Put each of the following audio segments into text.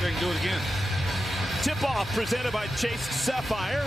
They can do it again. Tip-off presented by Chase Sapphire.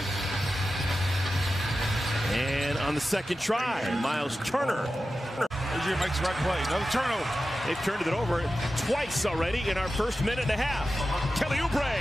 And on the second try, Miles Turner. Rozier makes the right play. Another turnover. They've turned it over twice already in our first minute and a half. Kelly Oubre.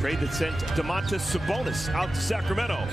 Trade that sent Domantas Sabonis out to Sacramento.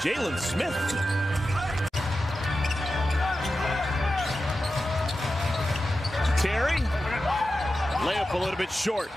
Jalen Smith. Terry. Layup a little bit short.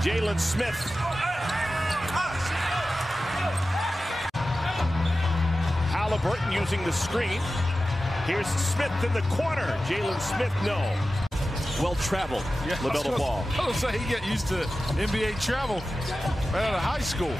Jalen Smith. Halliburton using the screen. Here's Smith in the corner. Jalen Smith, no. Well traveled. Yeah, LaMelo Ball. I was say he got used to NBA travel right out of high school.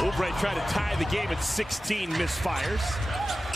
Oubre trying to tie the game at 16 misfires.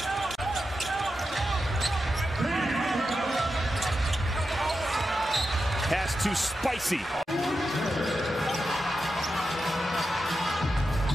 Pass to Spicy.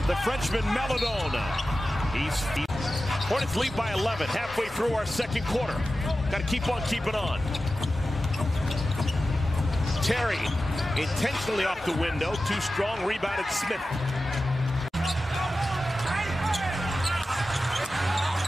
The Frenchman Maledon. He's Hornets lead by 11 halfway through our second quarter. Got to keep on keeping on. Terry intentionally off the window. Too strong. Rebounded Smith.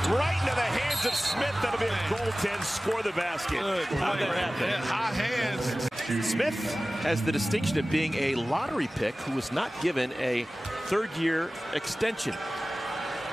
Right into the hands of Smith. That'll be a goaltend. Score the basket. Good How'd that happen? there. High hands. Smith has the distinction of being a lottery pick who was not given a third-year extension.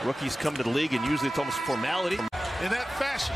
Rookies come to the league and usually it's almost formality. In that fashion.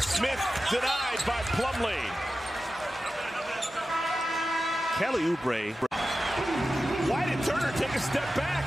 Smith denied by Plumlee. Kelly Oubre. Why did Turner take a step back?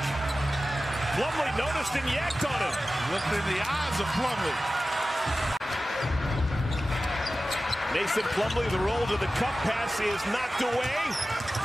Plumlee noticed and yacked on him. Looked in the eyes of Plumlee. Mason Plumlee, the roll to the cup pass is knocked away.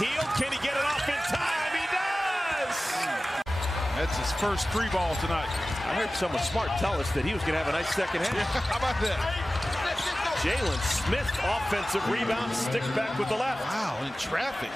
Hield, can he get it off in time? He does! That's his first three ball tonight. I heard someone smart tell us that he was going to have a nice second half. How about that? Jalen Smith, offensive rebound, stick back with the left. Wow, in traffic.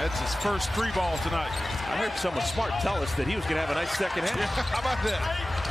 That's his first three ball tonight. I heard someone smart tell us that he was going to have a nice second half. How about that?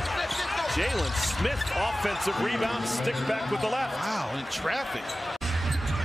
Jalen Smith, offensive rebound, stick back with the left. Wow, in traffic.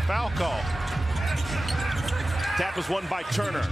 Foul call. Tap was won by Turner.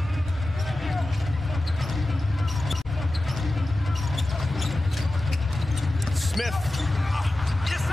Smith.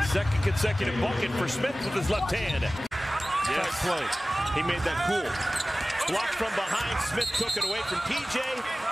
Second consecutive bucket for Smith with his left hand. Yes, play. He made that cool. Blocked from behind. Smith took it away from PJ,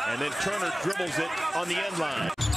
and then Turner dribbles it on the end line.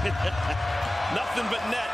Nothing but net.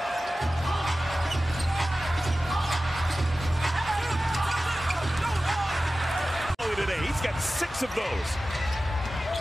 Today, he's got six of those.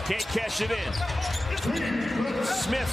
Can't cash it in. Smith.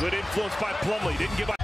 Good influence by Plumlee. Didn't give up.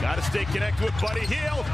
Got to stay connected with Buddy Hield.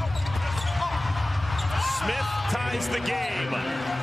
Smith ties the game.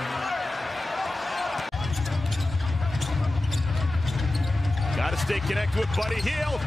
Got to stay connected with Buddy Hield.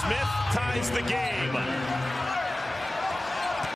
Smith ties the game.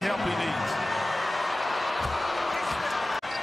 Help he needs.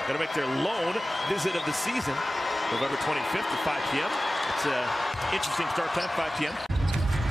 Going to make their lone visit of the season, November 25th at 5 p.m. It's an interesting start time, 5 p.m.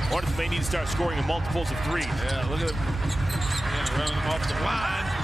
Hornets may need to start scoring in multiples of three. Yeah, look at him. Yeah, running him off the line.